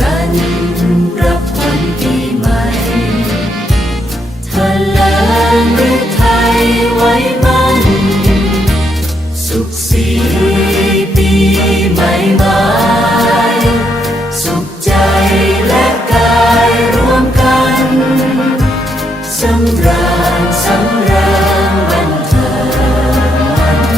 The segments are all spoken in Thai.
กันรับวันปี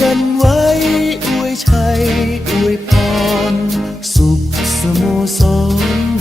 กันไว้ อวยชัย อวยพร สุขสมุสร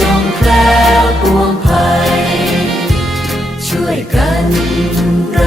จงแคล้วปวงภัย ช่วยกัน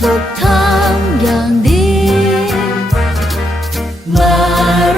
ถูกทำอย่างดี มา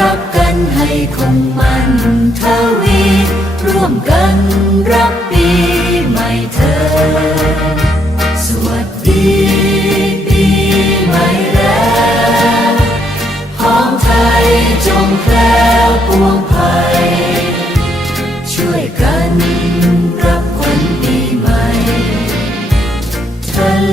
รับกันให้คงมันทวี ร่วมกันรับ